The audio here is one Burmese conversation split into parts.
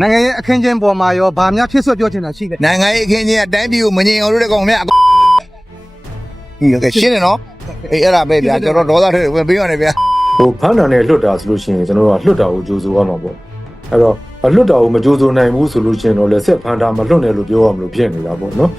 နိုင်ငံရေးအခင်းချင်းပေါ်မှာရောဗာများဖြစ်ဆွပြောချင်တာရှိတယ်နိုင်ငံရေးအခင်းချင်းအတိုင်းပြည်ကိုမငြိမ်အောင်လုပ်တဲ့ကောင်များအကုန်ဒီကရှင်းနေနော်အေးအဲ့ဒါပဲဗျာကျွန်တော်ဒေါသထဲဝင်ပေးရနေဗျာဟိုဖမ်းတာနဲ့လွတ်တာဆိုလို့ရှိရင်ကျွန်တော်တို့ကလွတ်တာကိုကြိုးစိုးရမှာပေါ့အဲ့တော့လွတ်တာကိုမကြိုးစိုးနိုင်ဘူးဆိုလို့ရှိရင်တော့လက်ဆက်ဖမ်းတာမလွတ်နဲ့လို့ပြောရမလို့ဖြစ်နေတာပေါ့နော်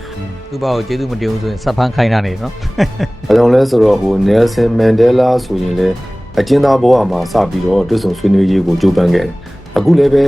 သူ့ဘာကိုကျေးဇူးမတင်ဘူးဆိုရင်စပ်ဖန်းခိုင်းတာနေနော်။အဲကြောင့်လဲဆိုတော့ဟို Nelson Mandela ဆိုရင်လည်းအကျဉ်းသားဘဝမှာစပြီးတော့တွတ်ဆုံဆွေးနွေးရေးကိုကြိုးပမ်းခဲ့တယ်။ အခုလည်းပဲ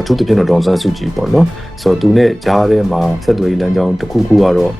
အထူးသဖြင့်တော့ဒေါန်ဆန်းစုကြည်ပေါ့နော်။ဆိုတော့သူနဲ့ကြားထဲမှာဆက်သွယ်ရေးလမ်းကြောင်းတစ်ခုခုကတော့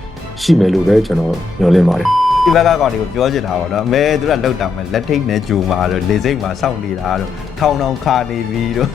ရှိမယ်လို့ပဲကျွန်တော်ညွှန်လင့်ပါတယ်ဒီဘက်ကကောင်တွေကိုပြောချင်တာပေါ့နော်အမဲသူကလောက်တာမဲ့လက်ထိတ်နဲ့ဂျူမာတို့လေစိတ်မှာစောင့်နေတာတို့ထောင်းထောင်းခါနေပြီတို့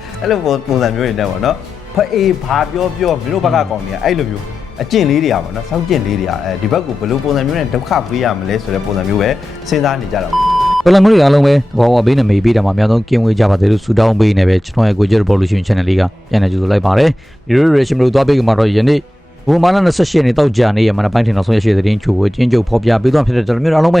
အဲ့လိုပုံပုံစံမျိုးတွေနဲ့ပေါ့နော်ဖအေးဘာပြောပြောမင်းတို့ဘက်ကကောင်တွေကအဲ့လိုမျိုးအကျင့်လေးတွေကပေါ့နော်စောင့်ကျင့်လေးတွေကအဲဒီဘက်ကိုဘယ်လိုပုံစံမျိုးနဲ့ဒုက္ခပေးရမလဲဆိုတဲ့ပုံစံမျိုးပဲစဉ်းစားနေကြတာပေါ့ တော်လမျိုးတွေအားလုံးပဲတဘာဝဘေးနဲ့မေးပေးတာမှာအများဆုံးကင်းဝေးကြပါသေးလို့ဆုတောင်းပေးနေပဲကျွန်တော်ရဲ့ကိုကျ Revolution Channel လေးကပြန်လည်ကြိုဆိုလိုက်ပါတယ်ဒီလို reaction လို့သွားပေးကြမှာတော့ယနေ့ဘုံမာန28ရက်နေ့တောက်ကြနေရမှာပိုင်းထင်တော်ဆုံးရရှိတဲ့သတင်းချို့ကိုကျင်းချုပ်ဖော်ပြပေးသွားဖြစ်တဲ့တော်မျိုးအားလုံးပဲ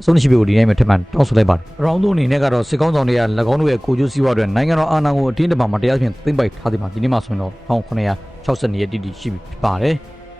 အဆုံးရှိပြီကိုဒီနေ့မှထပ်မံတောင်းဆိုလိုက်ပါတယ်အရောင်းသူအနေနဲ့ကတော့စစ်ကောင်းဆောင်တွေက၎င်းတို့ရဲ့ကိုကျိုးစည်းဝါးတွေနိုင်ငံတော်အာဏာကိုအတင်းတပါမတရားဖြင့်သိမ့်ပိုက်ထားသည်မှာဒီနေ့မှဆိုရင်တော့1962ရက်တိတိရှိပြီဖြစ်ပါတယ်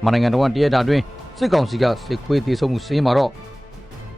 မနိုင်ငံတော်ကတရက်တာတွင်စစ်ကောင်စီကစစ်ခွေးသေးဆုံးမှုစင်းမှာတော့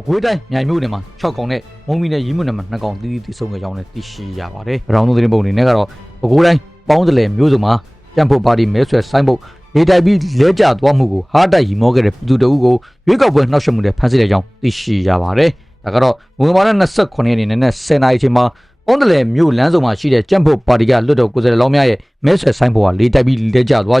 အကွေးတိုင်းမြိုင်မြို့နယ်မှာ6កောင်နဲ့မုံမီနဲ့ရီးမွနယ်မှာ2កောင်တီးတီးတီးဆုံးခဲ့ကြောင်းလည်းသိရှိရပါတယ်။အရောင်းသုံးသတင်းပုံအနေနဲ့ကတော့အကွေးတိုင်းပေါင်းတလဲမျိုးစုံမှာကြံ့ဖို့ပါတီမဲဆွဲဆိုင်ဖို့ဒေတိုက်ပြီးလဲကျသွားမှုကိုဟားတိုက်ရီမောခဲ့တဲ့ပြည်သူတအုပ်ကိုရွေးကောက်ပွဲနှောက်ယှက်မှုနဲ့ဖမ်းဆီးတဲ့ကြောင်းသိရှိရပါတယ်။ဒါကတော့ဝင်မာလာ29ရက်နေ့နဲ့10နာရီချိန်မှာပေါင်းတလဲမျိုးလမ်းစုံမှာရှိတဲ့ကြံ့ဖို့ပါတီကလွတ်တော်ကိုယ်စားလှယ်လောင်းများရဲ့မဲဆွဲဆိုင်ဖို့ကလေတိုက်ပြီးလဲကျသွား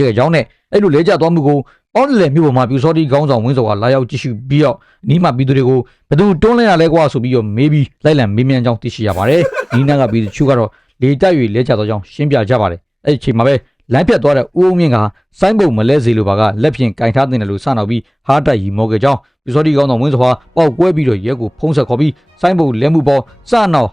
ခဲ့ကြောင်းနဲ့အဲ့လိုလဲကျသွားမှုကို ပေါင်းတလဲမျိုးပေါ်မှာပြူစောတိခေါင်းဆောင်ဝင်းစောကလာရောက်ကြည့်ရှုပြီးတော့နီးမှပြည်သူတွေကိုဘယ်သူတွန်းလဲရလဲကွာဆိုပြီးတော့မေးပြီးလိုက်လံမေးမြန်းကြောင်းသိရှိရပါတယ်။ဒီနာကပြည်သူချို့ကတော့လေတိုက်၍လဲကျသွားကြောင်းရှင်းပြကြပါတယ်။အဲ့ဒီအချိန်မှာပဲလမ်းဖြတ်သွားတဲ့ဦးအောင်မြင့်ကစိုင်းပုံမလဲစေလိုပါကလက်ဖြင့်ကင်ထားတင်တယ်လို့စနောက်ပြီးဟားတိုက်ရီမော်ခဲ့ကြောင်းပြစောတိကောင်းတော်ဝင်းစွာပေါက်ကွဲပြီးတော့ရဲကိုဖုံးဆက်ခေါ်ပြီးစိုင်းပုံလဲမှုပေါ်စနောက်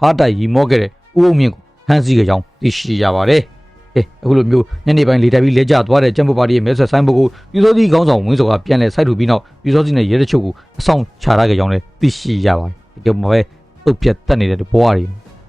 ဟားတိုက်ရီမော်ခဲ့တဲ့ဦးအောင်မြင့်ကိုဟမ်းဆီးခဲ့ကြောင်းသိရှိရပါတယ်။ အဲအခုလိုမျိုးညနေပိုင်းလေတိုက်ပြီးလဲကျသွားတဲ့ကျန်းမာပါတီရဲ့မဲဆွယ်ဆိုင်ဘုတ်ကိုပြစောတိကောင်းဆောင်ဝင်းစောကပြန်လဲစိုက်ထူပြီးနောက်ပြစောတိနဲ့ရဲတချို့ကိုအဆောင်ချထားခဲ့ကြောင်းလည်းသိရှိရပါတယ်။ဒီကမှာပဲတုတ်ပြတ်တက်နေတဲ့ဘဝတွေ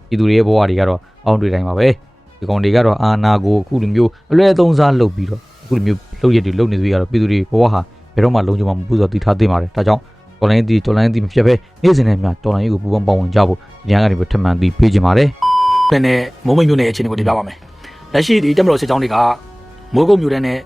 ပြည်သူတွေရဲ့ဘဝတွေကတော့အောင်းတွေတိုင်းပါပဲဒီကောင်တွေကတော့အာနာကိုအခုလိုမျိုးအလွဲသုံးစားလုပ်ပြီးတော့အခုလိုမျိုးလုပ်ရည်တွေလုပ်နေသူတွေကတော့ပြည်သူတွေဘဝဟာဘယ်တော့မှလုံးချမှာမပူဇော်တည်ထားသိပါတယ်ဒါကြောင့်တော်လိုင်းတီတော်လိုင်းတီမဖြစ်ဘဲနေ့စဉ်နဲ့မျှတော်လိုင်းကြီးကိုပူပေါင်းပေါင်းဝင်ကြဖို့ဒီညကနေပဲထပ်မံပြီးပေးကြပါတယ်နဲ့နဲ့မိုးမိတ်မျိုးနဲ့အခြေအနေကိုတင်ပြပါမယ်။ လက်ရှိဒီတက်မတော်စစ်ကြောင်းတွေကမိုးကုတ်မျိုးတဲ့နဲ့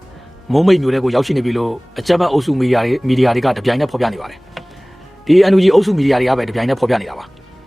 မိုးမိတ်မျိုးတဲ့ကိုရောက်ရှိနေပြီလို့အကြမ်းဖက်အုပ်စုမီဒီယာတွေမီဒီယာတွေကတပြိုင်နက်ဖော်ပြနေပါတယ်။ဒီ NUG အုပ်စုမီဒီယာတွေကပဲတပြိုင်နက်ဖော်ပြနေတာပါ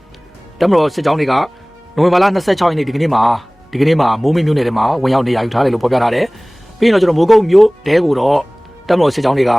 ။တက်မတော်စစ်ကြောင်းတွေကနိုဝင်ဘာလ26ရက်နေ့ဒီကနေ့မှာဒီကနေ့မှာမိုးမိတ်မျိုးနယ်ထဲမှာဝင်ရောက်နေရာယူထားတယ်လို့ဖော်ပြထားတယ်။ပြီးရင်တော့ကျွန်တော်မိုးကုတ်မျိုးတဲကိုတော့တက်မတော်စစ်ကြောင်းတွေက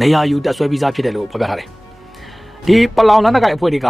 နေရာယူတက်ဆွဲပြီးသားဖြစ်တယ်လို့ဖော်ပြထားတယ်။ဒီပလောင်လန်းနက်ကိုင်အဖွဲ့တွေက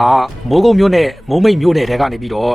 မိုးကုတ်မျိုးနဲ့မိုးမိတ်မျိုးနယ်ထဲကနေပြီးတော့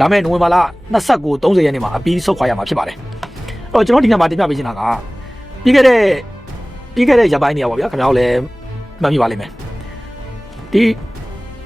လာမယ့်နိုဝင်ဘာလ29 30ရက်နေ့မှာအပြီးဆုတ်ခွာရမှာဖြစ်ပါတယ်။အဲ့တော့ကျွန်တော်ဒီနေ့မှာတင်ပြပေးချင်တာကပြီးခဲ့တဲ့ပြီးခဲ့တဲ့ရပိုင်းနေရာပေါ့ဗျာခင်ဗျားတို့လည်းမှတ်မိပါလိမ့်မယ်။ဒီ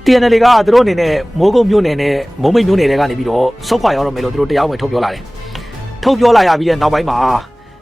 TNL ကသူတို့အနေနဲ့မိုးကုတ်မြို့နယ်နဲ့မုံမိတ်မြို့နယ်တွေကနေပြီးတော့ဆုတ်ခွာရောက်တော့မယ်လို့သူတို့တရားဝင်ထုတ်ပြောလာတယ်။ထုတ်ပြောလာရပြီးတဲ့နောက်ပိုင်းမှာ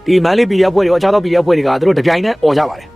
ဒီမန်လေး PDF ဖွဲ့တွေရောအခြားသော PDF ဖွဲ့တွေကသူတို့တပြိုင်တည်းអော်ကြပါတယ်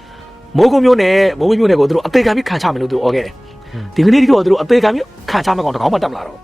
။မိုးကုတ်မြို့နယ်မုံမိတ်မြို့နယ်ကိုသူတို့အသေးခံပြီးခံချမယ်လို့သူអော်ခဲ့တယ်။ဒီကနေ့ဒီတော့သူတို့အသေးခံပြီးခံချမယ်ကောင်တကောင်မှတက်မလာတော့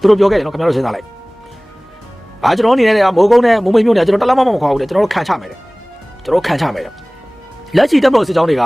သူတို့ပြောခဲ့တယ်နော်ခင်ဗျားတို့စဉ်းစားလိုက်။အာကျွန်တော်အနေနဲ့မိုးကုန်းနဲ့မိုးမိတ်မြို့နဲ့ကျွန်တော်တလားမမမခေါ်ဘူးတဲ့ကျွန်တော်တို့ခံချမယ်တဲ့။ကျွန်တော်ခံချမယ်တဲ့။လက်ချီတက်မလို့စစ်ကြောင်းတွေက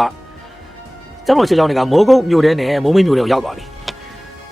တက်မလို့စစ်ကြောင်းတွေကမိုးကုန်းမြို့ထဲနဲ့မိုးမိတ်မြို့ထဲကိုရောက်သွားပြီ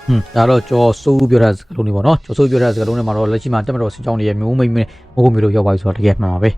ဟွန်းဒါတော့ကျော်စိုးပြောတဲ့စကားလုံးတွေပေါ့နော်ကျော်စိုးပြောတဲ့စကားလုံးတွေမှာတော့လက်ရှိမှာတက်မတော်စစ်ကြောင်းတွေရဲ့မျိုးမိတ်မိတ်မိုးကုတ်မျိုးတို့ရောက်ပါပြီဆိုတာတကယ်မှန်ပါပဲ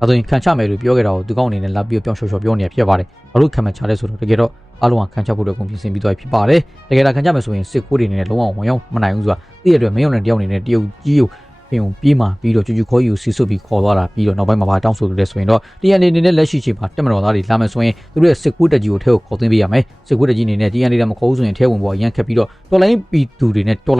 အဲဆိုရင်ခံချမယ်လို့ပြောခဲ့တာကိုသူကောင်းအနေနဲ့လာပြီးပြောင်းလျှော်လျှော်ပြောနေရဖြစ်ပါတယ်ဘာလို့ခံမချလဲဆိုတော့တကယ်တော့ အားလုံးကခံချဖို့တော့ကုန်ပြင်ဆင်ပြီးသွားပြီဖြစ်ပါတယ်တကယ်တော့ခံချမယ်ဆိုရင်စစ်ကိုးတွေအနေနဲ့လုံးဝဝင်ရောက်မနိုင်ဘူးဆိုတာသိရတဲ့မင်းအောင်နဲ့တယောက်အနေနဲ့တရုတ်ကြီးကိုဖင်ုံပြေးမှပြီးတော့ကျူကျူခေါ်ယူစီဆွတ်ပြီးခေါ်သွားတာပြီးတော့နောက်ပိုင်းမှာပါတောင်းဆိုလို့လဲဆိုရင်တော့တရားအနေနဲ့လက်ရှိချိန်မှာတက်မတော်သားတွေလာမယ်ဆိုရင်သူတို့ရဲ့စစ်ကူးတက်ကြီးကိုထဲကိုခေါ်သွင်းပေးရမယ်စစ်ကူးတက်ကြီးအနေနဲ့တရားအနေနဲ့မခေါ်ဘူးဆိုရင်ထဲဝင်ပေါ်အရန်ခက်ပြီးတော့တော်လိုင်းပီတူတွေနဲ့တော်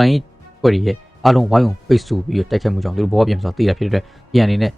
လိုင်းဖွဲ့တွေရဲ့အားလုံးဝိုင်းဝန်းပိတ်ဆို့ပြီးတော့တိုက်ခတ်မှုကြောင့်သူတို့ဘောပြန်ဆိုတာသိတာဖြစ်တဲ့အတွက်တရားအနေနဲ့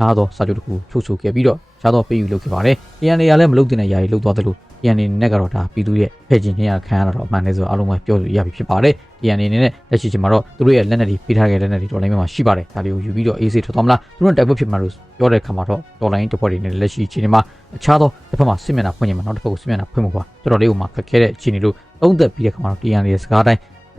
သားသောစာချုပ်တစ်ခုချုပ်ဆိုခဲ့ပြီးတော့ရှားသောပေးယူလုပ်ခဲ့ပါတယ်တရားအနေနဲ့လည်းမလုပ်တဲ့နေရာတွေလုပ်သွားသလိုတရားအ နေနဲ့ကတော့ဒါပြည်သူရဲ့ဖဲ့ကျင်နေရခံရတာတော့အမှန်တည်းဆိုအားလုံးပဲပြောလို့ရပြီဖြစ်ပါတယ်တရားအနေနဲ့လက်ရှိချိန်မှာတော့သူတို့ရဲ့လက်နက်တွေပေးထားခဲ့တဲ့လက်နက်တွေတော်လိုင်းမှာရှိပါတယ်ဒါတွေကိုယူပြီးတော့အေးဆေးထွက်သွားမလားသူတို့တိုက်ပွဲဖြစ်မှာလို့ပြောတဲ့အခါမှာတော့တော်လိုင်းတစ်ဖွဲ့တွေနဲ့လက်ရှိချိန်မှာအခြားသောတစ်ဖက်မှာစစ်မျက်နှာဖွင့်ရမှာနောက်တစ်ဖက်ကိုစစ်မျက်နှာဖွင့်မှာပါတော်တော်လေးကိုမှခက်ခဲတဲ့အခြေအနေလို့သုံးသက်ပြီးတဲ့အခါမှာတော့တရားအနေနဲ့စကားတိုင်းလ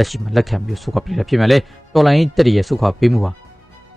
က်ရှိမှာလက်ခံပြီးဆုခပြပြဖြစ်မယ်လေတော်လိုင်းတက်တွေရဲ့ဆုခပေးမှုပါ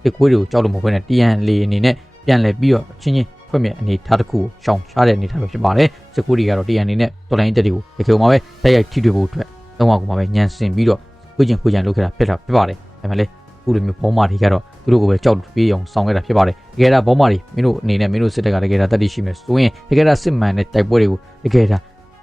တစ်ခွေးတွေကိုကြောက်လို့မဟုတ်ဘဲနဲ့ TN လေအနေနဲ့ပြန်လဲပြီးတော့ချင်းချင်း ဖွင့်မြအနေထားတစ်ခုကိုရှောင်ရှားတဲ့အနေထားပဲဖြစ်ပါတယ်စစ်ခွေးတွေကတော့ TN အနေနဲ့တော်လိုင်းတက်တွေကိုတကယ်မှာပဲတိုက်ရိုက်ထိတွေ့ဖို့အတွက်တော့အောင်မှာပဲညံစင်ပြီးတော့ခွေးချင်းခွေးချင်းလုပ်ခဲ့တာဖြစ်တာဖြစ်ပါတယ်ဒါပေမဲ့လေအခုလိုမျိုးဘောမာတွေကတော့သူတို့ကိုပဲကြောက်ပြေးအောင်ဆောင်ခဲ့တာဖြစ်ပါတယ်တကယ်ဒါဘောမာတွေမင်းတို့အနေနဲ့မင်းတို့စစ်တပ်ကတကယ်ဒါတက်တိရှိမယ်ဆိုရင်တကယ်ဒါစစ်မှန်တဲ့တိုက်ပွဲတွေကိုတကယ်ဒါ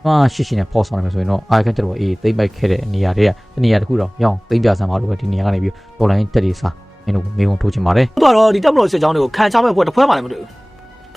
မှားရှိရှိနဲ့ပေါ်ဆောင်နိုင်မယ်ဆိုရင်တော့အာခက်ကျတော့အေးသိမ့်ပိုက်ခဲ့တဲ့နေရာတွေကတနေရာတစ်ခုတော့ရအောင်သိမ့်ပြဆံပါလို့ပဲဒီနေရာကနေပြီးတော်လိုင်းတက်တွေစားမင်းတို့မေးခွန်းထိုးချင်ပါတယ်သူကတော့ဒီတက်မလို့စစ်ကြောင်းတွေကိုခံချမဲ့ဖွဲ့တစ်ဖွဲ့မှလည်းမတွေ့ဘူး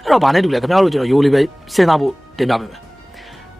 အဲ့တော့ဗာနဲ့တူလဲခင်ဗျားတို့ကျွန်တော်ရိုးလေးပဲစဉ်းစားဖို့တင်ပြပေးမယ်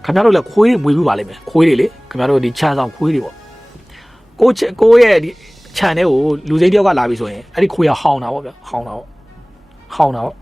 ခင်ဗျားတို့လည်းခွေးတွေမွေးဘူးပါလိမ့်မယ်ခွေးတွေလေခင်ဗျားတို့ဒီခြံဆောင်ခွေးတွေပေါ့ကိုချကိုရဲ့ဒီခြံထဲကိုလူစိမ်းတယောက်ကလာပြီဆိုရင်အဲ့ဒီခွေးကဟောင်းတာပေါ့ဗျာဟောင်းတာပေါ့ဟောင်းတာပေါ့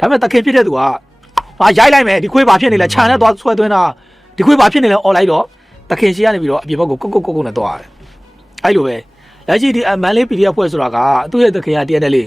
ဒါပေမဲ့တခင်ဖြစ်တဲ့သူကဟာရိုက်လိုက်မယ်ဒီခွေးဘာဖြစ်နေလဲခြံထဲသွားဆွဲသွင်းတာဒီခွေးဘာဖြစ်နေလဲអော်လိုက်တော့တခင်ရှိကနေပြီးတော့အပြင်ဘက်ကိုကုတ်ကုတ်ကုတ်ကုတ်နဲ့သွားရတယ်အဲ့လိုပဲလက်ရှိဒီအမန်လေး PDF ဖွဲ့ဆိုတာကသူ့ရဲ့တခင်က TNL လေး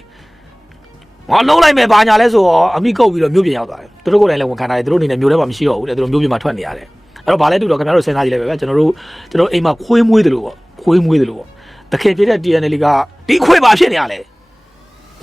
ငါလုံးလိုက်မယ်ဘာညာလဲဆိုတော့အမိကုတ်ပြီးတော့မြို့ပြင်ရောက်သွားတယ်သူတို့ကိုယ်တိုင်လည်းဝန်ခံထားတယ်သူတို့အနေနဲ့မြို့ထဲမှာမရှိတော့ဘူးတဲ့သူတို့မြို့ပြင်မှာထွက်နေရတယ်အဲ့တော့ဘာလဲတူတော့ခင်ဗျားတို့စဉ်းစားကြည့်လိုက်ပဲဗျာကျွန်တော်တို့ကျွန်တော်အိမ်မှာခွေးမွေးတယ်လို့ပေါ့ခွေးမွေးတယ်လို့ပေါ့တခင်ဖြစ်တဲ့ TNL ကဒီခွေးဘာဖြစ်နေရလဲ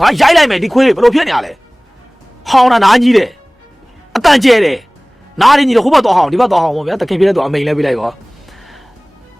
ငါရိုက်လိုက်မယ်ဒီခွေးဘယ်လိုဖြစ်နေရလဲဟောင်းတာနားကြီးတယ်အတန်ကျဲတယ်နားရင်းကြီးတော့ဟိုဘက်တော့ဟောင်းဒီဘက်တော့ဟောင်းပေါ့ဗျာတခင်ဖြစ်တဲ့သူအမိန်လဲပြလိုက်ပါ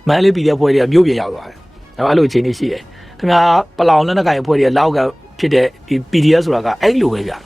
မန်းလေးပြည်တဲ့ဖွဲ့တွေကမြို့ပြင်ရောက်သွားတယ်အဲ့လိုအခြေအနေရှိတယ်ခင်ဗျာပလောင်လက်နက်ကိုင်ဖွဲ့တွေကလောက်က ဖြစ်တဲ့ဒီ PDF ဆိုတာကအဲ့လိုပဲဗျာ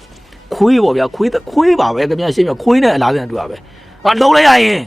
ခွေးပေါ့ဗျာခွေးခွေးပါပဲခင်ဗျာရှင်းပြခွေးနဲ့အလားတူတူပါပဲဟာလုံးလိုက်ရရင်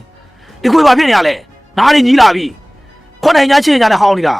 ဒီခွေးဘာဖြစ်နေရလဲနားရင်းကြီးလာပြီခွန်နိုင်ညာချင်းညာနဲ့ဟောင်းနေတာ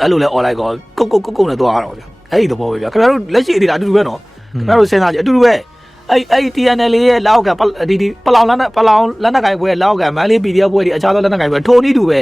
အဲ့လိုလဲ online ကောကုတ်ကုတ်ကုတ်ကုတ်နဲ့သွားရတော့ဗျာအဲ့ဒီသဘောပဲဗျာခင်ဗျားတို့လက်ရှိအသေးတာအတူတူပဲနော်ခင်ဗျားတို့စဉ်းစားကြည့်အတူတူပဲအဲ့အဲ့ TNL ရဲ့လောက်ကဒီဒီပလောင်လက်နဲ့ပလောင်လက်နက်ကိုင်ပွဲလောက်ကမန်းလေး PDF ပွဲဒီအခြားသောလက်နက်ကိုင်ပွဲထိုးနည်းတူပဲ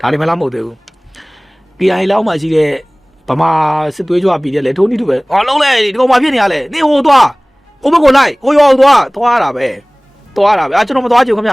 ဒါတွေမလားမဟုတ်သေးဘူး PI လောက်မှရှိတဲ့ ဗမာစစ်သွေးကြွပြည်တယ်လေထိုးနည်းတူပဲအော်လုံးလေဒီကောင်မဖြစ်နေရလဲနေဟိုသွားဟိုဘက်ကိုလိုက်ဟိုရောသွားသွားတာပဲသွားတာပဲအာကျွန်တော်မသွားချင်ခင်ဗျ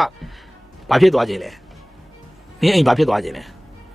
ဘာဖြစ်သွားခြင်းလဲမင်းအိမ်ဘာဖြစ်သွားခြင်းလဲ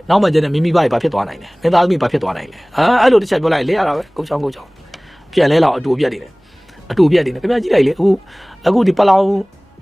နောက်မှကျတဲ့မိမိဘာဘာဖြစ်သွားနိုင်လဲမင်းသားသမီးဘာဖြစ်သွားနိုင်လဲအာအဲ့လိုတစ်ချက်ပြောလိုက်လဲရတာပဲကုန်းချောင်းကုန်းချောင်းပြန်လဲလောက်အတူပြက်နေတယ်အတူပြက်နေတယ်ခင်ဗျကြည့်လိုက်လေအခုအခုဒီပလောင်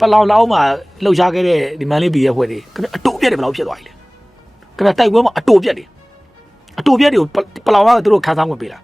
ပလောင်လောက်မှာလှုပ်ရှားခဲ့တဲ့ဒီမန်လေးပြည်ရဲ့ဖွဲ့တွေခင်ဗျအတူပြက်တယ်ဘယ်လောက်ဖြစ်သွားပြီလဲခင်ဗျတိုက်ပွဲမှာအတူပြက်တယ် အတူပြက်တွေကိုပပလောင်ကသူတို့ခန်းစားဝင်ပေးလား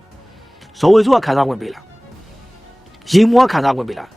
ဇော်ဝေစုကခန်းစားဝင်ပေးလားရင်မွားခန်းစားဝင်ပေးလား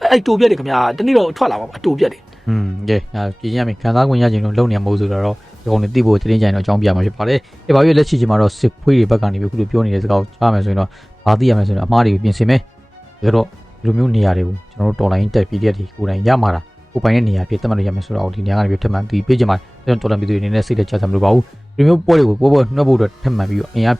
အဲ့အဲ့တူပြက်တွေခင်ဗျာတနေ့တော့ထွက်လာပါအတူပြက်တွေ อืมကဲအာကြည့်ရမယ်ခံစား권ရခြင်းလို့လုံနေမှာမဟုတ်ဆိုတော့ဒီကောင်တွေတိဖို့တင်းကြိုင်တော့အကြောင်းပြမှာဖြစ်ပါတယ်။အဲဘာဖြစ်လက်ရှိချိန်မှာတော့စစ်ဖွေးတွေဘက်ကနေပြီးခုလိုပြောနေတဲ့စကားကိုကြားမယ်ဆိုရင်တော့ဘာသိရမယ်ဆိုရင်အမားတွေကိုပြင်ဆင်မယ်။ဒါတော့ဒီလိုမျိုးနေရာတွေကိုကျွန်တော်တို့တော်လိုင်းတက် PDF တွေကိုယ်တိုင်ရမှာတာ ကိုပိုင်တဲ့နေရာဖြစ်တတ်မှတ်လို့ရမယ်ဆိုတော့ဒီနေရာကနေပြီးထပ်မှန်ပြီးပေးကြမှာကျွန်တော်တော်လိုင်းပြည်သူတွေအနေနဲ့စိတ်သက်ချမ်းသာမလို့ပါဘူး။ဒီမျိုးပွဲတွေကိုပွဲပွဲနှုတ်ဖို့အတွက်ထပ်မှန်ပြီးတော့အင်အား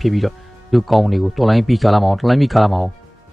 ဖြည့်ပြီးတော့ဒီကောင်းတွေကိုတော်လိုင်းပြီးကာလာမအောင်တော်လိုင်းပြီးကာလာမအောင်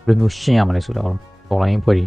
ဘယ်လိုမျိုးရှင်းရမလဲဆိုတော့တော်လိုင်းပွဲတွေ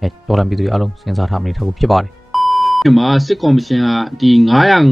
အဲတော်လိုင်းပြည်သူတွေအားလုံးစဉ်းစားထားမနေထားဖို့ဖြစ်ပါတယ်ဒီမှာစစ်ကော်မရှင်ကဒီ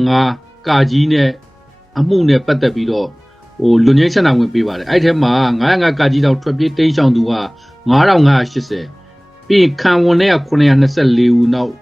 905ကာကြီးနဲ့အမှုနဲ့ပတ်သက်ပြီးတော့ဟိုလူငယ်ချက်နာဝင်ပေးပါတယ်အဲ့ထဲမှာ905ကာကြီးတောင်ထွက်ပြေးတိမ်းရှောင်သူက9580ပြီးရင်ခံဝန်နဲ့က924ဦးနောက်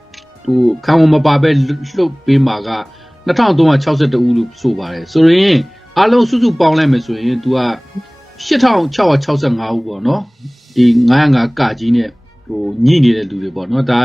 သူခံဝန်မပါပဲလှုပ်ပေးမှာက2362ဦးလို့ဆိုပါတယ်ဆိုရင်အလုံးစုစုပေါင်းလိုက်မယ်ဆိုရင် तू က8665ဦးပေါ့နော်ဒီ905ကာကြီးနဲ့ဟိုညှိနေတဲ့လူတွေပေါ့နော်ဒါ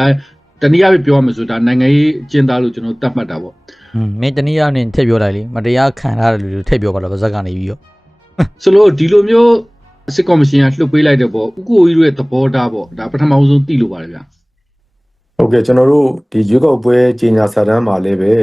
တနည်းအားဖြင့်ပြောရမယ်ဆိုဒါနိုင်ငံရေးအကျဉ်းသားလို့ကျွန်တော်သတ်မှတ်တာပေါ့ อืมမင်းတနည်းအားဖြင့်ထည့်ပြောလိုက်လေမတရားခံထားတဲ့လူတွေထည့်ပြောပါတော့ဗဇက်ကနေပြီးတော့ ဆိုလို့ဒီလိုမျိုးစစ်ကော်မရှင်ကလှုပ်ပေးလိုက်တဲ့ပေါ့ဥက္ကိုကြီးတို့ရဲ့သဘောထားပေါ့ဒါပထမဆုံးသိလို့ပါတယ်ဗျာ ဟုတ်ကဲ့ကျွန်တော်တို့ဒီရွေးကောက်ပွဲကြီးညာစာတမ်းမှာလည်းပဲ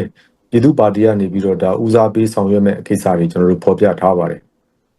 ပြည်သူ့ပါတီကနေပြီးတော့ဒါဦးစားပေးဆောင်ရွက်မဲ့ကိစ္စတွေကျွန်တော်တို့ဖော်ပြထားပါတယ်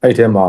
အဲ့ဒီထဲမှာ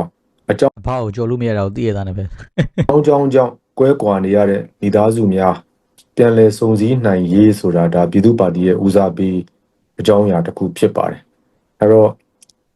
အကြောင်းအဖကိုကြော်လို့မရတာကိုသိရတာနဲ့ပဲအကြောင်းကြောင့်ကွဲကွာနေရတဲ့မိသားစုများပြန်လည်စုံစည်းနိုင်ရေးဆိုတာဒါပြည်သူ့ပါတီရဲ့ဦးစားပေးအကြောင်းအရာတစ်ခုဖြစ်ပါတယ်အဲ့တော့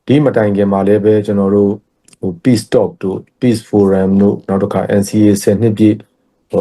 ဒီမတိုင်ခင်မှာလည်းပဲကျွန်တော်တို့ဟို Peace Talk တို့ Peace Forum တို့နောက်တစ်ခါ NCA 10နှစ်ပြည့်ဟို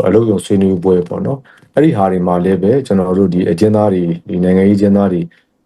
အလုပ်ရုံဆွေးနွေးပွဲပေါ့နော်အဲ့ဒီဟာတွေမှာလည်းပဲကျွန်တော်တို့ဒီအကျဉ်းသားတွေဒီနိုင်ငံရေးအကျဉ်းသားတွေ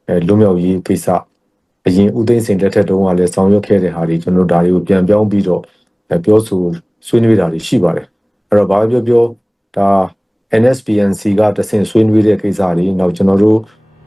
အဲလွတ်မြောက်ရေးကိစ္စအရင်ဦးသိန်းစိန်လက်ထက်တုန်းကလည်းဆောင်ရွက်ခဲ့တဲ့ဟာတွေကျွန်တော်တို့ဒါတွေကိုပြန်ပြောင်းပြီးတော့အဲပြောဆိုဆွေးနွေးတာတွေရှိပါတယ်အဲ့တော့ဘာပဲပြောပြောဒါ NSPNC ကတဆင့်ဆွေးနွေးတဲ့ကိစ္စတွေနောက်ကျွန်တော်တို့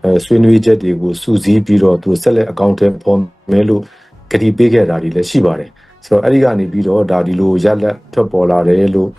အဲဆွေးနွေးချက်တွေကိုစူးစီးပြီးတော့သူဆက်လက်အကောင့်ထဲပေါ်မယ်လို့ကတိပေးခဲ့တာတွေလည်းရှိပါတယ်ဆိုတော့အဲ့ဒီကနေပြီးတော့ဒါဒီလိုရက်လက်ထွက်ပေါ်လာတယ်လို့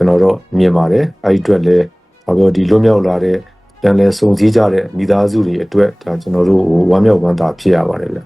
ကျွန်တော်တို့မြင်ပါတယ်အဲ့ဒီအတွက်လည်းဘာပြောဒီလွတ်မြောက်လာတဲ့ပြန်လဲစုံစည်းကြတဲ့မိသားစုတွေအတွက်ဒါကျွန်တော်တို့ဟိုဝမ်းမြောက်ဝမ်းသာဖြစ်ရပါတယ်ဗျ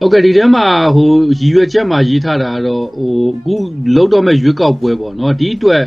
ဟုတ်ကဲ့ဒီထဲမှာဟိုရည်ရွယ်ချက်မှာရေးထားတာကတော့ဟိုအခုလုံးတော့မဲ့ရွေးကောက်ပွဲပေါ့နော်ဒီအတွက်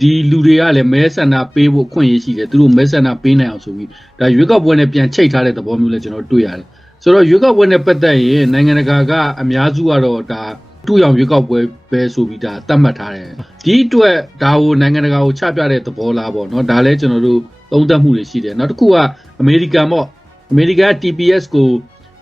ဒီလူတွေကလည်းမဲဆန္ဒပေးဖို့အခွင့်အရေးရှိတယ်သူတို့မဲဆန္ဒပေးနိုင်အောင်ဆိုပြီးဒါရွေးကောက်ပွဲနဲ့ပြန်ချိတ်ထားတဲ့သဘောမျိုးလည်းကျွန်တော်တွေ့ရတယ်ဆိုတော့ရွေးကောက်ပွဲနဲ့ပတ်သက်ရင်နိုင်ငံတကာကအများစုကတော့ဒါ တူရောင်ရွေးကောက်ပွဲပဲဆိုပြီးဒါသတ်မှတ်ထားတယ်ဒီအတွက်ဒါကိုနိုင်ငံတကာကိုချပြတဲ့သဘောလားပေါ့နော်ဒါလည်းကျွန်တော်တို့သုံးသပ်မှုတွေရှိတယ်နောက်တစ်ခုကအမေရိကန်ပေါ့အမေရိကန် TPS ကို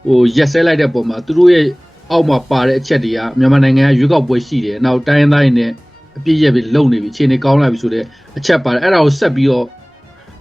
ဟိုရက်စဲလိုက်တဲ့ပုံမှာသူတို့ရဲ့အောက်မှာပါတဲ့အချက်တွေကမြန်မာနိုင်ငံကရွေးကောက်ပွဲရှိတယ်။နောက်တိုင်းရင်းသားတွေနဲ့အပြည့်ရက်ပြီးလုံနေပြီအခြေအနေကောင်းလာပြီဆိုတဲ့အချက်ပါတယ်။အဲ့ဒါကိုဆက်ပြီးတော့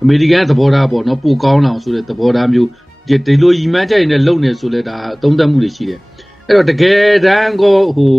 အမေရိကန်သဘောထားပေါ့နော်ပိုကောင်းလာအောင်ဆိုတဲ့သဘောထားမျိုးဒီဒီလိုရီမန်းချက်တွေနဲ့လုံနေဆိုလဲဒါသုံးသပ်မှုတွေရှိတယ်။ အဲ့တော့တကယ်တမ်းကိုဟို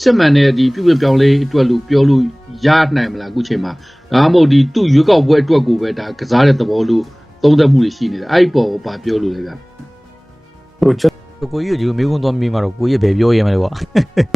စစ်မှန်တဲ့ဒီပြုပြင်ပြောင်းလဲအတွက်လို့ပြောလို့ရနိုင်မလားအခုချိန်မှာဒါမှမဟုတ်ဒီသူ့ရွေးကောက်ပွဲအတွက်ကိုပဲဒါကစားတဲ့သဘောလို့သုံးသပ်မှုတွေရှိနေတယ်။အဲ့ဒီပေါ်ကိုဗာပြောလို့လေဗျာ။ဟိုကျွန်ကိုကြီးကဒီလိုမေးခွန်းသွားမေးမှာတော့ကိုကြီးကဘယ်ပြောရမလဲကွာ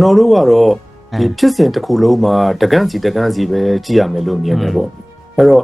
တော်တို့ကတော့အဲဒီဖြစ်စဉ်တစ်ခုလုံးမှာတကန့်စီတကန့်စီပဲကြည့်ရမယ်လို့မြင်တယ်ပေါ့အဲ့တော့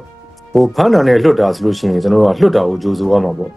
ဟိုဖမ်းတာနဲ့လွတ်တာဆိုလို့ရှိရင်ကျွန်တော်တို့ကလွတ်တာကိုကြိုးစိုးရမှာပေါ့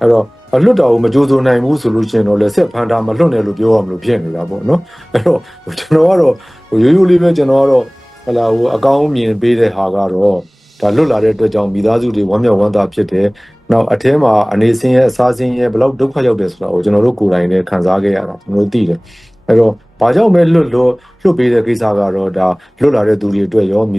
အဲ့တော့ လွတ်တာကိုမကြိုးစိုးနိုင်ဘူးဆိုလို့ရှိရင်တော့လက်ဆက်ဖမ်းတာမလွတ်နဲ့လို့ပြောရမလို့ဖြစ်နေတာပေါ့နော်အဲ့တော့ကျွန်တော်ကတော့ဟိုရိုးရိုးလေးပဲကျွန်တော်ကတော့ဟလာဟိုအကောင်းမြင်ပေးတဲ့ဟာကတော့ဒါလွတ်လာတဲ့အတွက်ကြောင့်မိသားစုတွေဝမ်းမြောက်ဝမ်းသာဖြစ်တယ်နောက်အထဲမှာအနေစင်းရဲ့အစားစင်းရဲ့ဘယ်လောက်ဒုက္ခရောက်တယ်ဆိုတာကိုကျွန်တော်တို့ကိုယ်တိုင်လည်းခံစားခဲ့ရတာကျွန်တော်တို့သိတယ်အဲ့တော့ဘာကြောင့်ပဲလွတ်လွတ်လွတ်ပေးတဲ့ကိစ္စကတော့ဒါလွတ်လာတဲ့သူတွေအတွက်ရောမိ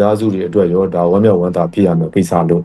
သားစုတွေအတွက်ရောဒါဝမ်းမြောက်ဝမ်းသာဖြစ်ရမယ်ကိစ္စလို့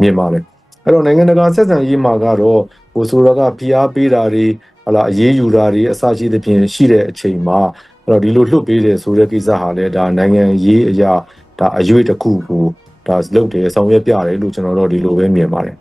မြင်ပါတယ် အဲ့တော့နိုင်ငံတကာဆက်ဆံရေးမှာကတော့ဟိုဆိုတော့ကဖိအားပေးတာတွေဟလာအေးအေးယူတာတွေအစရှိသဖြင့်ရှိတဲ့အချိန်မှာအဲ့တော့ဒီလိုလွတ်ပေးတယ်ဆိုတဲ့ကိစ္စဟာလည်းဒါနိုင်ငံရေးအရာဒါအရွေးတစ်ခုကိုဒါလုပ်တယ်ဆောင်ရွက်ပြတယ်လို့ကျွန်တော်တို့ဒီလိုပဲမြင်ပါတယ်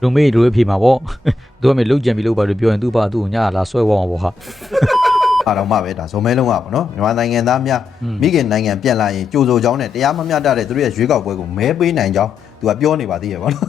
လူမေးလူပဲဖြေမှာပေါ့သူကမေးလုတ်ကြံပြီးလုတ်ပါလို့ပြောရင်သူ့ဘာသူ့ကိုညလာဆွဲသွားမှာပေါ့ဟာအားတော့မှပဲဒါဇုံမဲလုံးကပေါ့နော်မြန်မာနိုင်ငံသားများမိခင်နိုင်ငံပြန်လာရင်ကြိုးစိုးကြောင်းနဲ့တရားမမျှတတဲ့သူတို့ရဲ့ရွေးကောက်ပွဲကိုမဲပေးနိုင်ကြောင်း သူကပြောနေပါသေးရဲ့ပေါ့နော်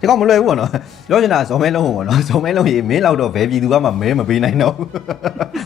ဒီကောင်မလွယ်ဘူးပေါ့နော်ပြောချင်တာဇုံမဲလုံးကိုပေါ့နော်ဇုံမဲလုံးရေမင်းလောက်တော့ဘယ်ပြည်သူကမှမဲမပေးနိုင်တော့ဘူး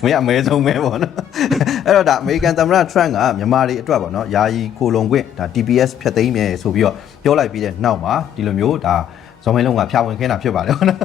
မင်းအမဲဆုံးမဲပေါ့နော်အဲ့တော့ဒါအမေရိကန်သမ္မတထရန့်ကမြန်မာတွေအတွက်ပေါ့နော်ယာယီခိုလုံခွင့်ဒါ TPS ဖြတ်သိမ်းမယ်ဆိုပြီးတော့ပြောလိုက်ပြီးတဲ့နောက်မှာဒီလိုမျိုးဒါဇုံမဲလုံးကဖျာဝင်ခင်းတာဖြစ်ပါတယ်ပေါ့နော်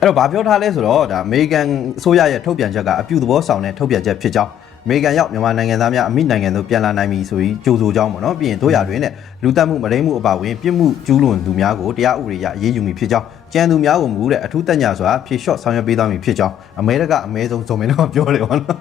အဲ့တော့ဗာပြောထားလဲဆိုတော့ဒါအမေရိကန်အစိုးရရဲ့ထုတ်ပြန်ချက်ကအပြုသဘောဆောင်တဲ့ထုတ်ပြန်ချက်ဖြစ်ကြောင်း အမေရိကန်ရောက်မြန်မာနိုင်ငံသားများအမိနိုင်ငံသို့ပြန်လာနိုင်ပြီဆိုပြီးကြိုဆိုကြောင်းပေါ့နော်ပြီးရင်တို့ရတွင်တဲ့လူတက်မှုမတိမ်မှုအပါအဝင်ပြစ်မှုကျူးလွန်သူများကိုတရားဥပဒေအရအရေးယူမည်ဖြစ်ကြောင်းကြံသူများကိုမူတဲ့အထူးတက်ညာစွာဖြေလျှော့ဆောင်ရွက်ပေးသွားမည်ဖြစ်ကြောင်းအမေရိကအမဲဆုံးဇုံမင်းတော့ပြောတယ်ပေါ့နော်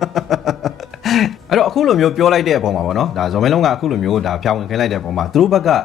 အဲ့တော့အခုလိုမျိုးပြောလိုက်တဲ့အပေါ်မှာပေါ့နော်ဒါဇော်မဲလုံးကအခုလိုမျိုးဒါဖြောင်းဝင်ခင်းလိုက်တဲ့အပေါ်မှာသူတို့ဘက်ကဒါ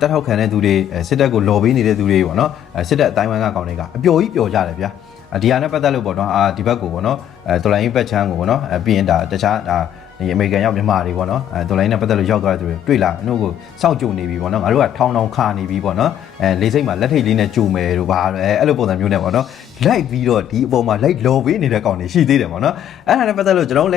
တက်ထောက်ခံတဲ့သူတွေအဲစစ်တပ်ကိုလော်ပေးနေတဲ့သူတွေပေါ့နော်အဲစစ်တပ်အတိုင်းဝိုင်းကကောင်တွေကအပျော်ကြီးပျော်ကြတယ်ဗျာအ ဒီဟာနဲ့ပတ်သက်လို့ပေါ့နော်အာဒီဘက်ကိုပေါ့နော်အဲတော်လိုင်းဘက်ချမ်းကိုပေါ့နော်အဲပြီးရင်ဒါတခြားဒါဒီအမေရိကန်ရောက်မြန်မာတွေပေါ့နော်အဲတော်လိုင်းနဲ့ပတ်သက်လို့ရောက်သွားတဲ့သူတွေတွေ့လာသူတို့ကိုစောင့်ကြုံနေပြီပေါ့နော်ငါတို့ကထောင်းထောင်းခါနေပြီပေါ့နော်အဲလေးစိတ်မှာလက်ထိတ်လေးနဲ့ကြုံမယ်တို့ဘာအဲအဲ့လိုပုံစံမျိုးနဲ့ပေါ့နော် လိုက်ပြီးတော့ဒီအပေါ်မှာလိုက်လော်ပေးနေတဲ့ကောင်တွေရှိသေးတယ်ပေါ့နော်အဲ့ဒါနဲ့ပတ်သက်လို့ကျွန်တော်တို့လ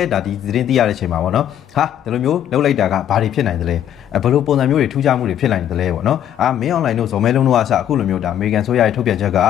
ည်းဒါဒီသတင်းသိရတဲ့အချိန်မှာပေါ့နော်ဟာဒီလိုမျိုးလှုပ်လိုက်တာကဘာတွေဖြစ်နိုင်သလဲအဲဘယ်လိုပုံစံမျိုးတွေထူးခြားမှုတွေဖြစ်နိုင်သလဲပေါ့နော်အာမင်းအွန်လိုင်းတို့ဇော်မဲလုံးတို့ကစအခုလိုမျိုးဒါအမေရိကန်ဆိုရရဲ့ထုတ်ပြန်ချက်ကဒါ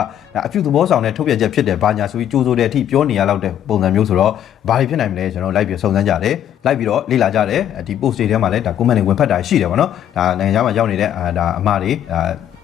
အပြုသဘောဆောင်တဲ့ထုတ်ပြန်ချက်ဖြစ်တယ်ဘာညာဆိုပြီးကြိုးစိုးတဲ့အထိပြောနေရလောက်တဲ့ပုံစံမျိုးဆိုတော့ဘာတွေဖြစ်နိုင်မလဲကျွန်တော်လိုက်ပြီးစုံစမ်းကြတယ်လိုက်ပြီးတော့လေ့လာကြတယ်ဒီ post တွေထဲမှာလည်းဒါ comment တွေဝင်ဖတ်တာရှိတယ်ပေါ့နော်ဒါနိုင်ငံခြားမှာရောက်နေတဲ့အာဒါအမတွေဒါ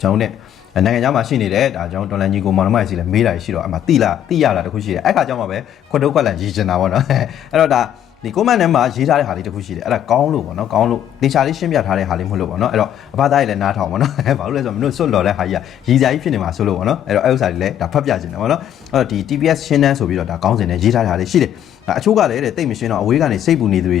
ကျွန်တော်တို့နဲ့ နိုင်ငံခြားမှာရှိနေတဲ့ဒါကျွန်တော်ဒေါ်လာညီကိုမောင်နှမကြီးလည်းမေးတာရှိတော့အမှတိလာတိရတာတခုရှိတယ်အဲ့ခါကျမှပဲခွတ်တုတ်ခွက်လန်ရည်ကျင်တာပေါ့နော်အဲ့တော့ဒါဒီ comment ထဲမှာရေးထားတဲ့ဟာလေးတစ်ခုရှိတယ်အဲ့ဒါကောင်းလို့ပေါ့နော်ကောင်းလို့တေချာလေးရှင်းပြထားတဲ့ဟာလေးမဟုတ်လို့ပေါ့နော်အဲ့တော့အဖသားကြီးလည်းနားထောင်ပေါ့နော်ဘာလို့လဲဆိုတော့မင်းတို့စွတ်လော်တဲ့ဟာကြီးကရည်စရာကြီးဖြစ်နေမှာဆိုလို့ပေါ့နော်အဲ့တော့အဲ့ဥစ္စာတွေလည်းဒါဖတ်ပြခြင်းတယ်ပေါ့နော်အဲ့တော့ဒီ TPS ရှင်းတန်းဆိုပြီးတော့ဒါကောင်းစင်နဲ့ရေးထားတဲ့ဟာလေးရှိတယ် အချို့ကလည်းတဲ့တိတ်မရှင်းတော့အဝေးကနေစိတ်ပူနေသူတွေ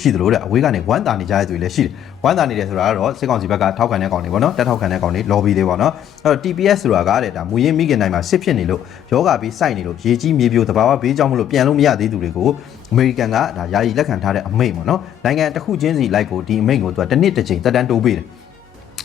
ရှိသလိုတဲ့အဝေးကနေဝမ်းတာနေကြတဲ့သူတွေလည်းရှိတယ်ဝမ်းတာနေတယ်ဆိုတာကတော့စစ်ကောင်စီဘက်ကထောက်ခံတဲ့ကောင်တွေပေါ့နော်တက်ထောက်ခံတဲ့ကောင်တွေ lobby တွေပေါ့နော်အဲ့တော့ TPS ဆိုတာကတဲ့ဒါမူရင်းမိခင်တိုင်းမှာစစ်ဖြစ်နေလို့ယောဂပြီးစိုက်နေလို့ရေကြီးမြေပြိုတဘာဝဘေးကြောင့်မလို့ပြန်လို့မရသေးသူတွေကိုအမေရိကန်ကဒါယာယီလက်ခံထားတဲ့အမိန့်ပေါ့နော်နိုင်ငံတစ်ခုချင်းစီလိုက်ကိုဒီအမိန့်ကိုသူကတစ်နှစ်တစ်ကြိမ်တက်တန်းတိုးပေးတယ်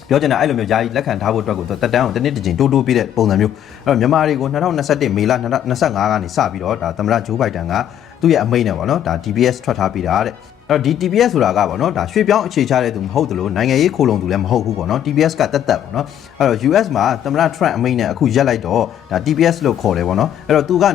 ပြောချင်တာအဲ့လိုမျိုးယာယီလက်ခံထားဖို့အတွက်ကိုသူတက်တန်းကိုတစ်နှစ်တစ်ကြိမ်တိုးတိုးပေးတဲ့ပုံစံမျိုးအဲ့တော့မြန်မာတွေကို2021မေလ25ကနေစပြီးတော့ဒါသမ္မတဂျိုးဘိုင်ဒန်က သူ့ရဲ့အမိန့်နဲ့ပေါ့နော်ဒါ TPS ထွက်ထားပြီးတာတဲ့အဲ့တော့ဒီ TPS ဆိုတာကပေါ့နော်ဒါရွှေ့ပြောင်းအခြေချတဲ့သူမဟုတ်သလိုနိုင်ငံရေးခိုလုံသူလည်းမဟုတ်ဘူးပေါ့နော် TPS ကတက်တက်ပေါ့နော်အဲ့တော့ US မှာသမ္မတ Trump အမိန့်နဲ့အခုရက်လိုက်တော့ဒါ TPS လို့ခေါ်တယ်ပေါ့နော်အဲ့တော့သူကဒါ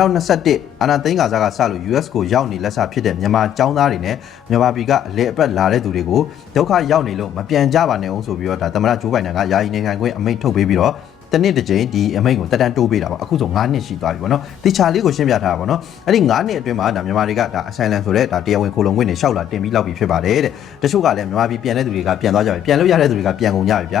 2021အာနာသိန်းကစားကစလို့ US ကိုရောက်နေလက်စဖြစ်တဲ့မြန်မာចောင်းသားတွေနဲ့မြန်မာပြည်ကအလဲအပတ်လာတဲ့သူတွေကိုဒုက္ခရောက်နေလို့မပြန်ကြပါနဲ့အောင်ဆိုပြီးတော့ဒါသမ္မတဂျိုးဘိုင်ဒန်ကယာယီနေခံခွင့်အမိန့်ထုတ်ပေးပြီးတော့ တစ်နှစ်တစ်ကြိမ်ဒီအမိန့်ကိုတက်တန်းတိုးပေးတာပေါ့အခုဆို9နှစ်ရှိသွားပြီပေါ့နော်တိချာလေးကိုရှင်းပြထားတာပေါ့နော်အဲ့ဒီ9နှစ်အတွင်းမှာဒါမြန်မာတွေကဒါအဆိုင်လန်ဆိုတဲ့ဒါတရားဝင်ခိုလုံခွင့်တွေရှောက်လာတင်ပြီးလောက်ပြီးဖြစ်ပါတယ်တဲ့တချို့ကလည်းမြန်မာပြည်ပြန်တဲ့သူတွေကပြန်သွားကြပြီပြန်လို့ရတဲ့သူတွေကပြန်ကုန်ကြပြီဗျာ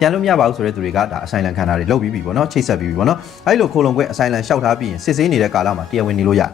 ပြန်လို့မရပါဘူးဆိုတဲ့သူတွေကဒါအဆိုင်လန်ခံတာတွေလုပ်ပြီးပြီပေါ့နော်ချိတ်ဆက်ပြီးပြီပေါ့နော်အဲ့လိုခိုလုံခွင့်အဆိုင်လန်ရှောက်ထားပြီးရင်စစ်ဆေးနေတဲ့ကာလမှာတရားဝင်နေလို့ရတယ်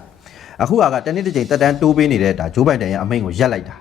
အခုကတနေ့တစ်ကြိမ်တက်တန်းတိုးပေးနေတဲ့ဒါဂျိုးဘိုင်တန်ရဲ့အမိန့်ကိုရက်လိုက်တာ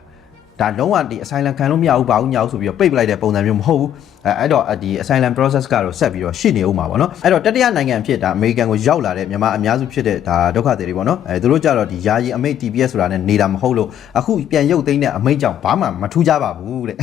ဒါလုံးဝဒီ asylum ခံလို့မရဘူးဘာဘူးညာဘူးဆိုပြီးတော့ပိတ်ပလိုက်တဲ့ပုံစံမျိုးမဟုတ်ဘူးအဲအဲ့တော့ဒီ asylum process ကတော့ဆက်ပြီးတော့ရှိနေဦးမှာပေါ့နော်အဲ့တော့တတိယနိုင်ငံအဖြစ်ဒါအမေရိကန်ကိုရောက်လာတဲ့မြန်မာအများစုဖြစ်တဲ့ဒါဒုက္ခသည်တွေပေါ့နော်အဲသူတို့ကြတော့ဒီယာယီအမိတ် TPS ဆိုတာနဲ့နေတာမဟုတ်လို့အခုပြန်ရုပ်သိမ်းတဲ့အမိတ်ကြောင့်ဘာမှမထူးကြပါဘူးတဲ့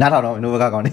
နားထောင်တော့မင်းတို့ဘက်ကကောင်းနေ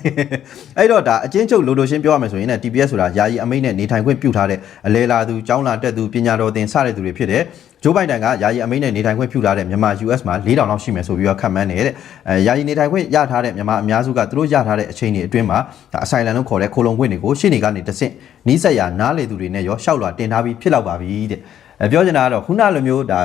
အဲ့တော့ဒါအချင်းချုပ်လိုလိုရှင်းပြောရမယ်ဆိုရင်လည်း TPS ဆိုတာယာယီအမိတ်နဲ့နေထိုင်ခွင့်ပြုထားတဲ့အလဲလာသူကျောင်းလာတက်သူပညာတော်သင်စတဲ့သူတွေဖြစ်တဲ့ဂျိုးဘိုင်ဒန်ကယာယီအမိတ်နဲ့နေထိုင်ခွင့်ပြုထားတဲ့မြန်မာ US မှာ4000လောက်ရှိမယ်ဆိုပြီးတော့ခန့်မှန်းနေတဲ့အဲယာယီနေထိုင်ခွင့်ရထားတဲ့မြန်မာအများစုကသူတို့ရထားတဲ့အချိန်တွေအတွင်းမှာဒါအဆိုင်လန်လို့ခေါ်တဲ့ခိုလုံခွင့်တွေကိုရှေ့နေကနေတဆင့်နီးစက်ရနားလေသူတွေနဲ့ရောရှောက်လွာတင်ထားပြီးဖြစ်လောက်ပါပြီတဲ့အဲပြောချင်တာကတော့ခုနလိုမျိုးဒါ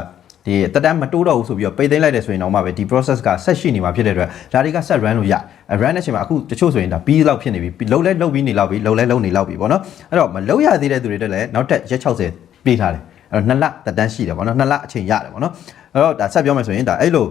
ဒီတက်တန်းမတိုးတော့ဘူးဆိုပြီးတော့ပိတ်သိမ်းလိုက်တယ်ဆိုရင်တော့မှပဲဒီ process ကဆက်ရှိနေမှာဖြစ်တဲ့အတွက်ဒါတွေကဆက် run လို့ရ run တဲ့အချိန်မှာအခုတချို့ဆိုရင်ဒါပြီးလောက်ဖြစ်နေပြီလုံးလဲလုံးပြီးနေလောက်ပြီလုံးလဲလုံးနေလောက်ပြီပေါ့နော်အဲ့တော့မလုံးရသေးတဲ့သူတွေတက်လည်းနောက်ထပ်ရက်60ပေးထားတယ်အဲ့တော့နှစ်လတက်တန်းရှိတယ်ပေါ့နော်နှစ်လအချိန်ရတယ်ပေါ့နော်အဲ့တော့ဒါဆက်ပြောမယ်ဆိုရင်ဒါအဲ့လို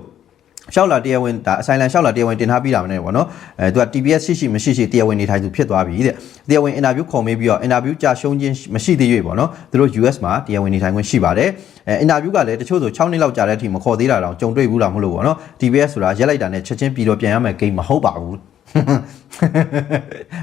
ရှောက်လာတရားဝင်ဒါအဆိုင်လန်ရှောက်လာတရားဝင်တင်ထားပြီးတာမနဲ့ပေါ့နော်အဲသူက TBS ရှိရှိမရှိရှိတရားဝင်နေထိုင်သူဖြစ်သွားပြီတဲ့တရားဝင်အင်တာဗျူးခေါ်မေးပြီးတော့အင်တာဗျူးကြာရှုံးခြင်းမရှိသေး၍ပေါ့နော်သူတို့ US မှာတရားဝင်နေထိုင်ခွင့်ရှိပါတယ်အဲအင်တာဗျူးကလည်းတချို့ဆို6နှစ်လောက်ကြာတဲ့အထိမခေါ်သေးတာတော့ကြုံတွေ့ဘူးလားမဟုတ်လို့ပေါ့နော် TBS ဆိုတာရက်လိုက်တာနဲ့ချက်ချင်းပြီးတော့ပြန်ရမယ်ဂိမ်းမဟုတ်ပါဘူး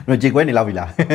မကြေကွဲနေလောက်ပြီလားအဲ့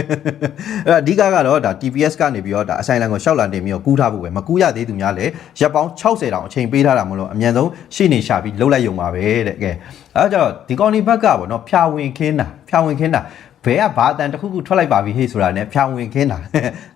တော့အဓိကကတော့ဒါ TPS ကနေပြီးတော့ဒါအဆိုင်လန်ကိုရှောက်လန်တင်ပြီးတော့ကူးထားဖို့ပဲမကူးရသေးသူများလည်းရက်ပေါင်း60တောင်အချိန်ပေးထားတာမလို့အမြန်ဆုံးရှေ့နေရှာပြီးလှုပ်လိုက်ရုံပါပဲတဲ့ကဲအဲ့တော့ဒီကောင်ဒီဘက်ကပေါ့နော်ဖြာဝင်ခင်းတာဖြာဝင်ခင်းတာဘဲကဘာအတန်တစ်ခုခုထွက်လိုက်ပါပြီဟေ့ဆိုတာနဲ့ဖြာဝင်ခင်းတာ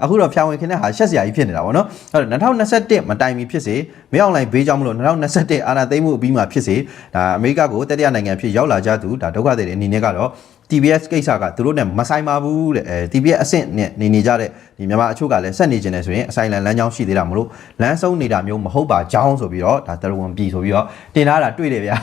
အခုတော့ဖြာဝင်ခင်းတဲ့ဟာရှက်စရာကြီးဖြစ်နေတာပေါ့နော်အဲ့တော့2021မတိုင်မီဖြစ်စေမင်းအောင်လိုင်းဘေးကြောင့်မလို့2021အာဏာသိမ်းမှုအပြီးမှာဖြစ်စေဒါအမေရိကကိုတတိယနိုင်ငံဖြစ်ရောက်လာကြသူဒါဒုက္ခသည်တွေအနေနဲ့ကတော့ TBS ကိစ္စကသူတို့နဲ့မဆိုင်ပါဘူးတဲ့အဲ TBS အဆင့်နဲ့နေနေကြတဲ့ဒီမြန်မာအချို့ကလည်းဆက်နေကြတယ်ဆိုရင်အဆိုင်လန်လမ်းကြောင်းရှိသေးတာမလို့လမ်းဆုံးနေတာမျိုးမဟုတ်ပါကြောင်းဆိုပြီးတော့ဒါတရဝန်ပြည်ဆိုပြီးတော့တင်ထားတာတွေ့တယ်ဗျာ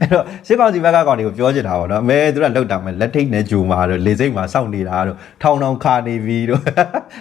အဲ့တော့စစ်ကောင်စီဘက်ကကောင်တွေကိုပြောချင်တာပေါ့နော်အမဲသူကလောက်တာမဲ့လက်ထိတ်နဲ့ဂျူမာတို့လေစိတ်မှာစောင့်နေတာတို့ထောင်ထောင်ခါနေပြီတို့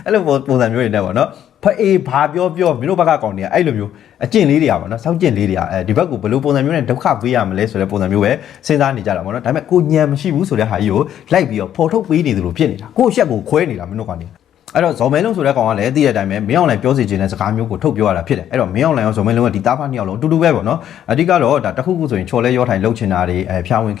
အဲ့လိုပုံစံမျိုးတွေနဲ့ပေါ့နော် ဖအေးဘာပြောပြောမင်းတို့ဘက်ကကောင်တွေကအဲ့လိုမျိုးအကျင့်လေးတွေကပေါ့နော်စောင့်ကျင့်လေးတွေကအဲဒီဘက်ကိုဘယ်လိုပုံစံမျိုးနဲ့ဒုက္ခပေးရမလဲဆိုတဲ့ပုံစံမျိုးပဲစဉ်းစားနေကြတာပေါ့နော်ဒါပေမဲ့ကိုညံမရှိဘူးဆိုတဲ့ဟာကြီးကိုလိုက်ပြီးတော့ဖော်ထုတ်ပေးနေသလိုဖြစ်နေတာကိုယ့်ရှက်ကိုခွဲနေတာမင်းတို့ကောင်တွေ အဲ့တော့ဇော်မဲလုံးဆိုတဲ့ကောင်ကလည်းသိတဲ့အတိုင်းပဲမင်းအောင်လိုင်ပြောစီခြင်းတဲ့စကားမျိုးကိုထုတ်ပြောရတာဖြစ်တယ်အဲ့တော့မင်းအောင်လိုင်ရောဇော်မဲလုံးကဒီတားဖားနှစ်ယောက်လုံးအတူတူပဲပေါ့နော်အဓိကတော့ဒါတစ်ခုခုဆိုရင်ချော်လဲရောထိုင်လှုပ်ချင်တာတွေအဲဖြာဝင်ခ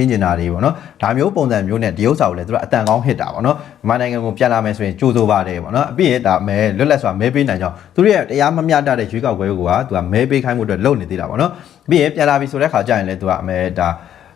င်းချင်တာတွေပေါ့နော်ဒါမျိုးပုံစံမျိုးနဲ့ဒီဥစ္စာကိုလည်းသူတို့အတန်ကောင်းဟစ်တာပေါ့နော်မြန်မာနိုင်ငံကိုပြန်လာမယ်ဆိုရင်ကြိုးစိုးပါတယ်ပေါ့နော်အပြည့်ဒါမဲလွတ်လပ်စွာမဲပေးနိုင်ကြောင်းသူတို့ရဲ့တရားမမျှတတဲ့ရွေးကောက်ပွဲကိုကသူကမဲပေးခိုင်းမှုအတွက်လုပ်နေသေးတာပေါ့နော်ပြီးရင်ပြန်လာပြီဆိုတဲ့ခါကျရင်လည်းသူကအမဲဒါ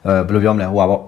အဲဘယ်လိုပြောမလဲဟိုပါပေါ့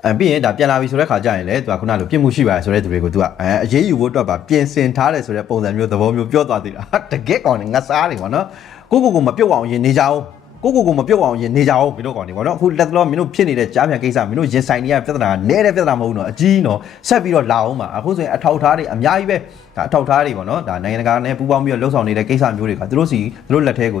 အဲပြီးရင်ဒါပြန်လာပြီဆိုတဲ့ခါကျရင်လည်းသူကခုနလိုပြစ်မှုရှိပါတယ်ဆိုတဲ့သူတွေကိုသူကအဲအရေးယူဖို့အတွက်ပါပြင်ဆင်ထားတယ်ဆိုတဲ့ပုံစံမျိုးသဘောမျိုးပြောသွားသေးတာဟာတကက်ကောင်နေငါစားနေပါနော်ကိုကိုကိုမပြုတ်အောင်ရင်နေကြအောင် ကိုကိုကိုမပြုတ်အောင်ရင်နေကြအောင်မင်းတို့ကောင်နေပါတော့အခုလက်တော်မင်းတို့ဖြစ်နေတဲ့ကြားပြန်ကိစ္စမင်းတို့ရင်ဆိုင်နေရပြဿနာနဲတဲ့ပြဿနာမဟုတ်ဘူးနော်အကြီးနော်ဆက်ပြီးတော့လာအောင်ပါအခုဆိုရင်အထောက်ထားတွေအများကြီးပဲဒါအထောက်ထားတွေပေါ့နော်ဒါနိုင်ငံတကာနဲ့ပူးပေါင်းပြီးတော့လှုပ်ဆောင်နေတဲ့ကိစ္စမျိုးတွေကသူတို့စီသူတို့လက်ထဲကို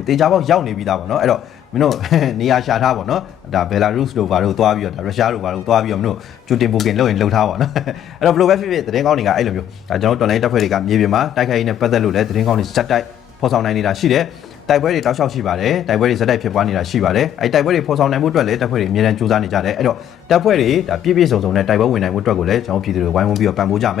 တေချာပေါက်ရောက်နေပြီးသားပေါ့နော်အဲ့တော့မင်းတို့နေရာရှာထားပေါ့နော်ဒါဘယ်လာရုစ်တို့ဘာတို့သွားပြီးတော့ဒါရုရှားတို့ဘာတို့သွားပြီးတော့မင်းတို့ကျူတင်ပိုကင်လုပ်ရင်လုပ်ထားပါနော်အဲ့တော့ဘယ်လိုပဲဖြစ်ဖြစ်သတင်းကောင်းတွေကအဲ့လိုမျိုးဒါကျွန်တော်တော်လိုင်းတက်ဖွဲ့တွေကမြေပြင်မှာတိုက်ခိုက်ရင်းနဲ့ပတ်သက်လို့လည်းသတင်းကောင်းတွေစက်တိုက်ဖော်ဆောင်နိုင်နေတာရှိတယ် တိုက်ပွဲတွေတောက်လျှောက်ရှိပါတယ်တိုက်ပွဲတွေဇက်တိုက်ဖြစ်ပွားနေတာရှိပါတယ်အဲတိုက်ပွဲတွေဖော်ဆောင်နိုင်မှုအတွက်လည်းတပ်ဖွဲ့တွေအများအားကြိုးစားနေကြတယ်အဲ့တော့တပ်ဖွဲ့တွေဒါပြည့်ပြည့်စုံစုံနဲ့တိုက်ပွဲဝင်နိုင်မှုအတွက်ကိုလည်းကျွန်တော်ပြည်သူတွေဝိုင်းဝန်းပြီးတော့ပံ့ပိုးကြမ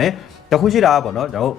ယ်တခုရှိတာကပေါ့နော်ကျွန်တော်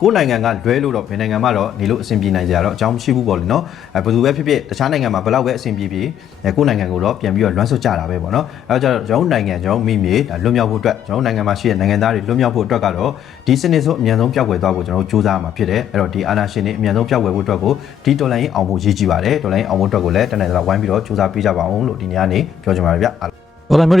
ကိုယ်နိုင်ငံကလွဲလို့တော့ဘယ်နိုင်ငံမှတော့နေလို့အဆင်ပြေနိုင်ကြတော့အကြောင်းမရှိဘူးပေါ့လေနော်အဲဘယ်သူပဲဖြစ်ဖြစ်တခြားနိုင်ငံမှာဘယ်လောက်ပဲအဆင်ပြေပြေအဲကိုယ်နိုင်ငံကိုတော့ပြန်ပြီးတော့လွှမ်းဆွတ်ကြတာပဲပေါ့နော်အဲတော့ကျွန်တော်နိုင်ငံကျွန်တော်မိမြေဒါလွတ်မြောက်ဖို့အတွက်ကျွန်တော်နိုင်ငံမှာရှိတဲ့နိုင်ငံသားတွေလွတ်မြောက်ဖို့အတွက်ကတော့ဒီစနစ်ဆိုအမြန်ဆုံးပျောက်ကွယ်သွားဖို့ကျွန်တော်စူးစမ်းမှာဖြစ်တယ်အဲ့တော့ဒီအာဏာရှင်တွေအမြန်ဆုံးပျောက်ကွယ်ဖို့အတွက်ကိုဒီတော်လိုင်းအောင်ဖို့ရည်ကြည်ပါတယ်တော်လိုင်းအောင်ဖို့အတွက်ကိုလည်းတနေ့တော့ဝိုင်းပြီးတော့စူးစမ်းပေးကြပါအောင်လို့ဒီနေ့ကနေပြောချင်ပါတယ်ဗျ တော်တော်မျိုး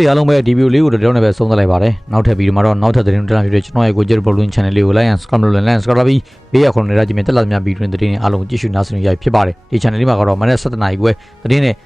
တွေအားလုံးပဲဒီဗီဒီယိုလေးကိုတော့နဲ့ပဲဆုံးသက်လိုက်ပါတယ်နောက်ထပ်ဗီဒီယိုမှာတော့နောက်ထပ်သတင်းတွေတက်လာပြီးတော့ကျွန်တော်ရဲ့ကိုဂျက်ဘလူး channel လေးကို like and subscribe လုပ်လိုက် subscribe ပြီးဘေးရခုံနေရကြမြင်တက်လာသမျှဗီဒီယိုတွေသတင်းတွေအားလုံးကြည့်ရှုနားဆင်ရဖြစ်ပါတယ်ဒီ channel လေးမှာကတော့မနေ့7နာရီခွဲသတင်းနဲ့ည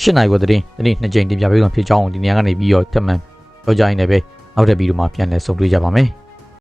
8နာရီခွဲသတင်းဒီနေ့နှစ်ကြိမ်တင်ပြပေးတော့ဖြစ်ကြောင်းဒီနေရာကနေပြီးတော့တက်မှန်ပြောကြရင်လည်းပဲနောက်ထပ်ဗီဒီယိုမှာပြန်လည်ဆုံတွေ့ကြပါမယ်